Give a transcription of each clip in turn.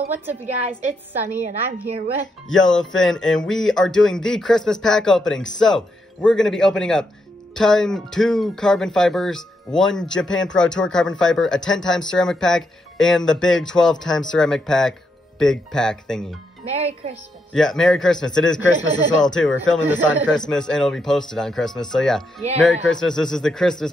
Yo, what's up, you guys? It's Sunny, and I'm here with Yellowfin, and we are doing the Christmas pack opening. So, we're going to be opening up time two carbon fibers, one Japan Pro Tour carbon fiber, a 10 times ceramic pack, and the big 12 times ceramic pack, big pack thingy. Merry Christmas. Yeah, Merry Christmas. It is Christmas as well, too. We're filming this on Christmas, and it'll be posted on Christmas. So, yeah, Yeah. Merry Christmas. This is the Christmas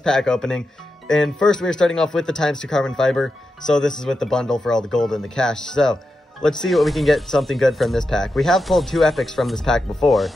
pack opening. And first, we are starting off with the times two carbon fiber. So, this is with the bundle for all the gold and the cash. So, let's see what we can get something good from this pack. We have pulled two epics from this pack before,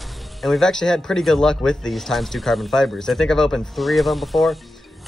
and we've actually had pretty good luck with these times two carbon fibers. I think I've opened three of them before,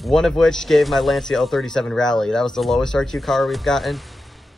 one of which gave my Lancia 037 Rally. That was the lowest RQ car we've gotten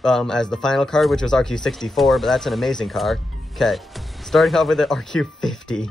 um, as the final card, which was RQ64, but that's an amazing car. Okay, starting off with the RQ50,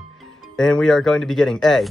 and we are going to be getting A,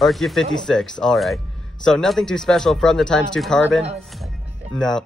RQ56, all right. So nothing too special from the times two carbon. that was like a fifth. No.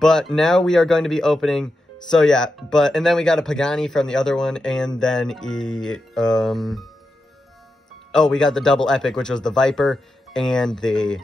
But now we are going to be opening. So yeah, but and then we got a Pagani from the other one, and then e um. Oh, we got the double epic, which was the Viper and the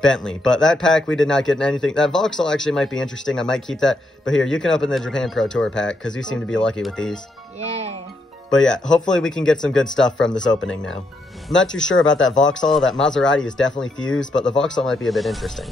Bentley. But that pack we did not get anything. That Vauxhall actually might be interesting. I might keep that. But here, you can open the Japan Pro Tour pack because you seem to be lucky with these. Yeah. But yeah, hopefully we can get some good stuff from this opening now. I'm not too sure about that Vauxhall. That Maserati is definitely fused, but the Vauxhall might be a bit interesting.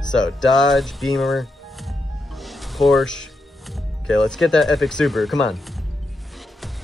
So, Dodge, Beamer, Porsche. Okay, let's get that Epic Subaru. Come on.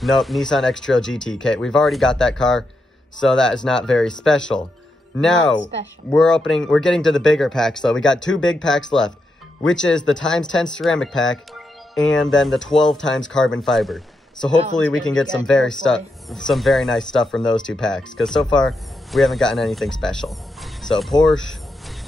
Nope, Nissan X-Trail GT. Okay, we've already got that car, so that is not very special. Now, special. we're opening, we're getting to the bigger packs, though. We got two big packs left, which is the times 10 ceramic pack and then the 12 times carbon fiber. So hopefully one's we can get some very stuff, some very nice stuff from those two packs. Because so far, we haven't gotten anything special. So Porsche,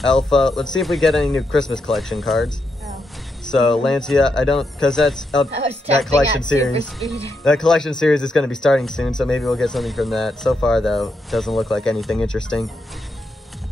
Alfa. Let's see if we get any new Christmas collection cards. Oh. So Lancia, I don't, because that's that collection series. That collection series is going to be starting soon, so maybe we'll get something from that. So far, though, doesn't look like anything interesting.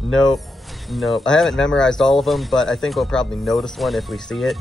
Nope. Nope. I haven't memorized all of them, but I think we'll probably notice one if we see it,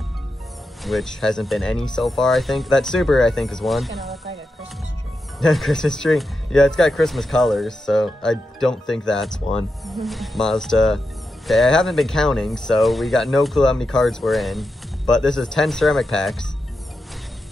which hasn't been any so far, I think. That Subaru, I think, is one. It's gonna look like a Christmas tree. Christmas tree. Yeah, it's got Christmas colors, so I don't think that's one. Mazda. Okay, I haven't been counting, so we got no clue how many cards we're in. But this is 10 ceramic packs.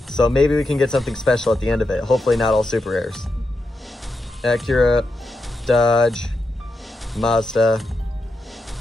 So maybe we can get something special at the end of it. Hopefully not all super rares. Acura, Dodge, Mazda,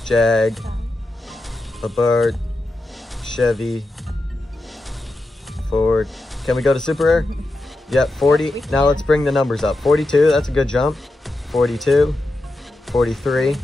Jag, Abarth, Chevy, Ford. Can we go to super rare? Yep, 40. We Now let's bring the numbers up. 42, that's a good jump. 42, 43,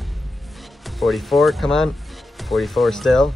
44, come on. 44 still.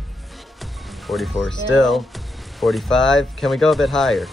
44 still. 45, can we go a bit higher?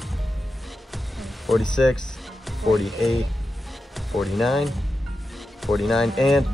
46, 48, 49, 49, and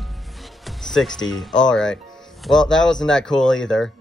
60. All right. Well, that wasn't that cool either.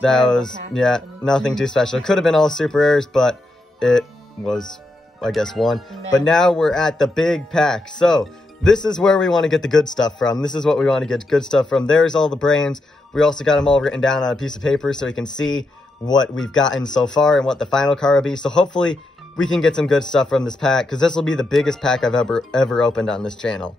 That was a That terrible was, pack yeah, nothing too special. It could have been all super rares, but it was, I guess, one. But now we're at the big pack. So this is where we want to get the good stuff from. This is what we want to get good stuff from. There's all the brands. We also got them all written down on a piece of paper so we can see what we've gotten so far and what the final car will be. So hopefully we can get some good stuff from this pack because this will be the biggest pack I've ever ever opened on this channel.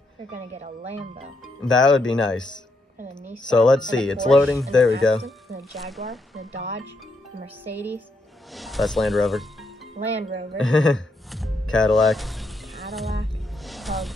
You're gonna get a Lambo That would be nice. So let's see, it's Porsche, loading. There we go. Aston, And a Jaguar, and a Dodge, a Mercedes, That's Land Rover. Land Rover, Cadillac, Cadillac, Pug,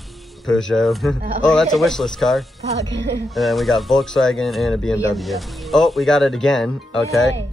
Peugeot. oh, that's a wish list car. Pug. And then we got Volkswagen and a BMW. BMW. Oh, we got it again. Okay. Yay.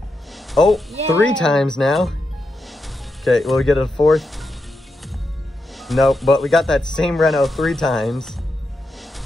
Oh, three Yay. times now. Okay, will we get a fourth? Nope, but we got that same Renault three times.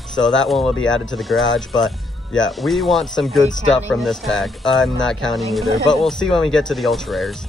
So that one will be added to the garage, but yeah, we want some good stuff from this pack. I'm not counting either, but we'll see when we get to the ultra rares.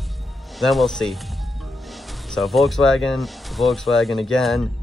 Then we'll see. So Volkswagen, Volkswagen again.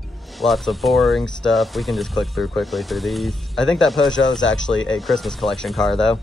Lots of boring stuff. We can just click through quickly through these. I think that Peugeot is actually a Christmas collection car though,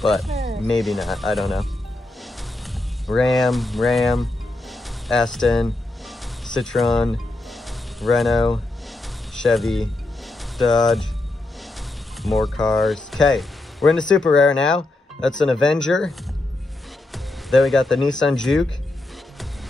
but maybe not. I don't know. Ram, Ram, Aston, Citroen, Renault, Chevy, Dodge, more cars. Okay, we're into super rare now. That's an Avenger. Then we got the Nissan Juke,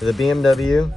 the BMW.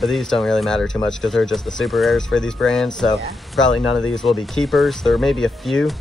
But these don't really matter too much because they're just the super rares for these brands. So Yeah. probably none of these will be keepers. There may be a few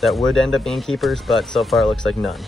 that would end up being keepers, but so far it looks like none.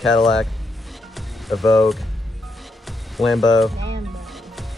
Cadillac, Evoque, Lambo, Lambo.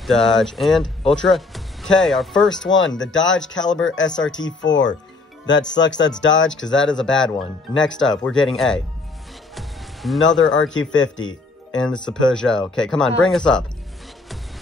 Dodge, and Ultra. Okay, our first one, the Dodge Caliber SRT4. That sucks, that's Dodge, because that is a bad one. Next up, we're getting A. Another RQ50, and it's a Peugeot. Okay, come on, bring us up.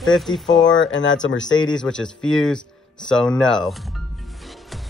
54, and that's a Mercedes, which is Fuse, so no.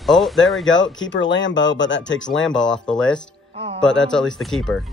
Oh, there we go, Keeper Lambo, but that takes Lambo off the list. But that's at least the keeper.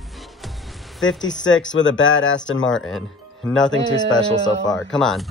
56 with a bad Aston Martin. Nothing too special so far. Come on.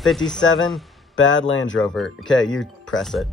57, bad Land Rover. Okay, you press it.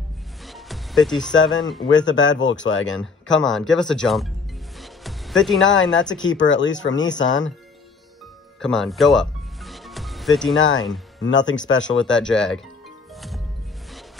57 with a bad Volkswagen. Come on, give us a jump. 59, that's a keeper at least from Nissan. Come on, go up. 59, nothing special with that Jag.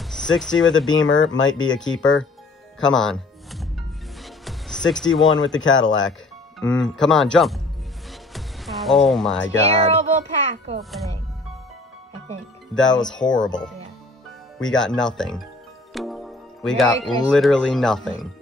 60 with a Beamer, might be a keeper. Come on. 61 with the Cadillac. Mm, come on, jump. Oh my god. Terrible pack opening. I think. That was horrible. Yeah. We got nothing. We Merry got Christmas. literally nothing.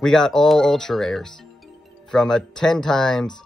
We got all ultra rares. From a 10 times,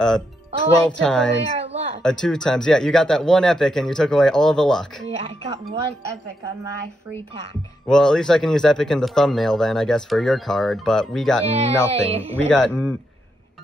a Oh, 12 I took times, Away our luck. a 2 times. Yeah, you got that one epic and you took away all the luck. yeah, I got one epic on my free pack. Well, at least I can use epic in the thumbnail then, I guess, for your card. But we got Yay. nothing. We got n-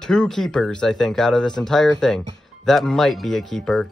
two keepers, I think, out of this entire thing. That might be a keeper.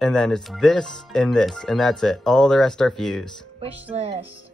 And then it's this and this, and that's it. All the rest are fuse. Wish list.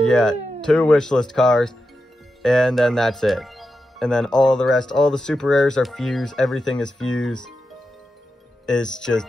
Yeah, two wish list cars, and then that's it. And then all the rest, all the super rares are fuse. Everything is fuse. It's just,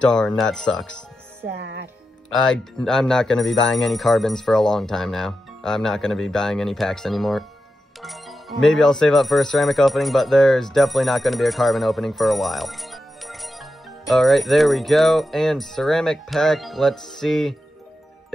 darn, that sucks. Sad. I, I'm not going to be buying any carbons for a long time now. I'm not going to be buying any packs anymore. Maybe I'll save up for a ceramic opening, but there's definitely not going to be a carbon opening for a while. Alright, there we go. And ceramic pack, let's see.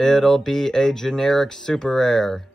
It'll be a generic super rare.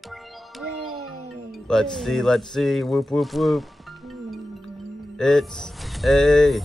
Yay! Let's see, let's see. Whoop, whoop, whoop. Mm. It's a...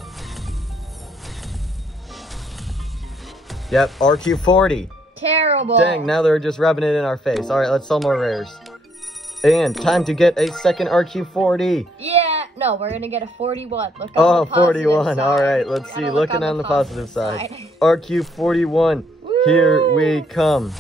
Yep, RQ40. Terrible. Dang, now they're just rubbing it in our face. Alright, let's sell more rares. And time to get a second RQ40. Yeah. No, we're gonna get a 41. Look on Oh, the positive 41. side. Alright, let's Gotta see. look Looking on the positive side. side. RQ41. Here we come.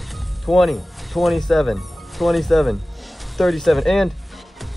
20, 27, 27, 37, and...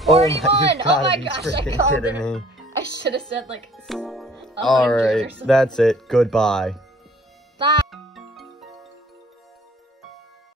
Oh my, 41. you Oh my gosh, I kidding it. me. I should have said like. a hundred or Alright, that's it. Goodbye.